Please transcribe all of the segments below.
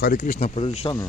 Харі Кришна Полічани,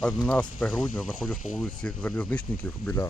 11 грудня знаходжусь по вулиці Залізничників біля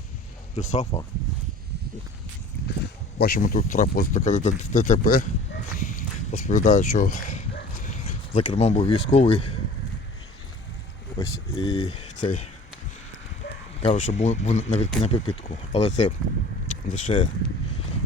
Пісафа. Бачимо, тут трапилось таке ДТП. Розповідає, що за кермом був військовий. Ось і цей каже, що був, на підпитку. Але це лише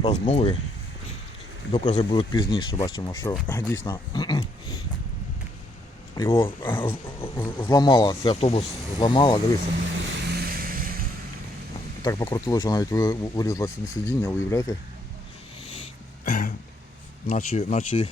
розмови. Докази будуть пізніше. Бачимо, що дійсно його е, зламало, цей автобус зламало, дивіться. Так покрутило, що навіть ви- вилізло сидіння, уявляєте? Наче, наче,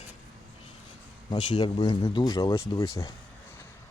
наче якби не дуже, але ось дивися,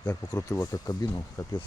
як покрутило як кабіну, капець.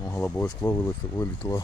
Ну, Головове скло вилетіло.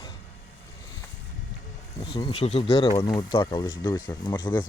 Ну, що- це дерево, ну так, але ж дивися, ну, Мерседес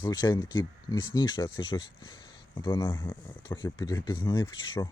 звичайно такий міцніший, а це щось, напевно, трохи під, підгнив чи що.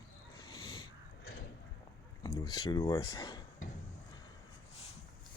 Дивись, що відбувається.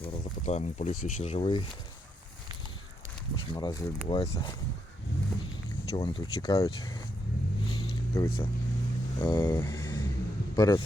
Зараз запитаємо у поліції, чи живий. Що наразі відбувається. Чого вони тут чекають. Дивіться. Е, перед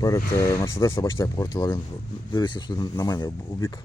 перед е, Мерседесом, бачите, як покрутила він. Дивіться сюди на мене, у бік.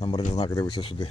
Номерний знак, дивіться сюди.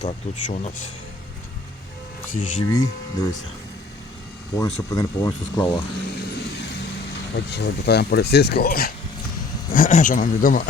Так, тут що у нас? Всі живі, дивіться. Повністю повністю склала. Давайте запитаємо поліцейського. Що нам відомо.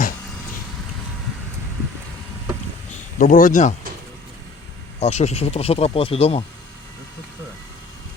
Доброго дня. А що, що, що, що трапилось відомо?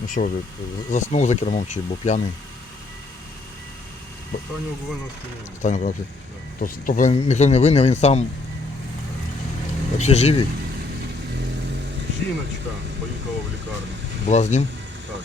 Ну що, заснув за кермом чи був п'яний? Стані. Тобто, тобто ніхто не винен, він сам взагалі живий. Жіночка поїхала в лікарню. Була з ним? Так.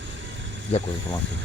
Дякую за інформацію.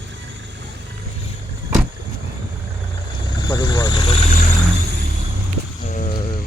Так відбувається, так? Е,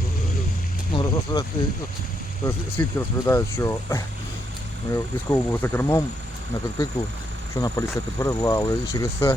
ну, Свідки розповідають, що військовий був за кермом на підпитку, що на поліція підтвердила, але і через це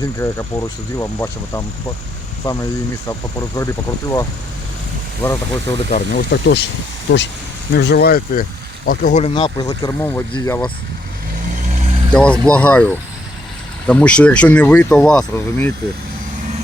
жінка, яка поруч сиділа, ми бачимо там саме її місце по- взагалі покрутила, зараз знаходиться в лікарні. Ось так тож, тож не вживайте алкогольний напій за кермом водій, я вас я вас благаю. Тому що якщо не ви, то вас, розумієте?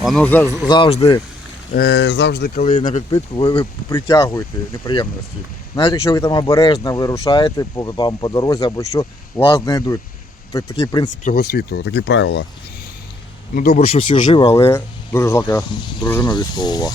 Воно завжди, е, завжди, коли на підпитку, ви, ви притягуєте неприємності. Навіть якщо ви там обережно вирушаєте по, там, по дорозі або що, вас знайдуть. Так, такий принцип цього світу, такі правила. Ну добре, що всі живі, але дуже жалко дружину військового.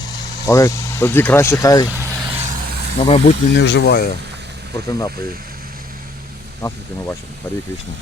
Але тоді краще хай на майбутнє не вживає проти напої. Наслідки ми бачимо. Харі Кришна.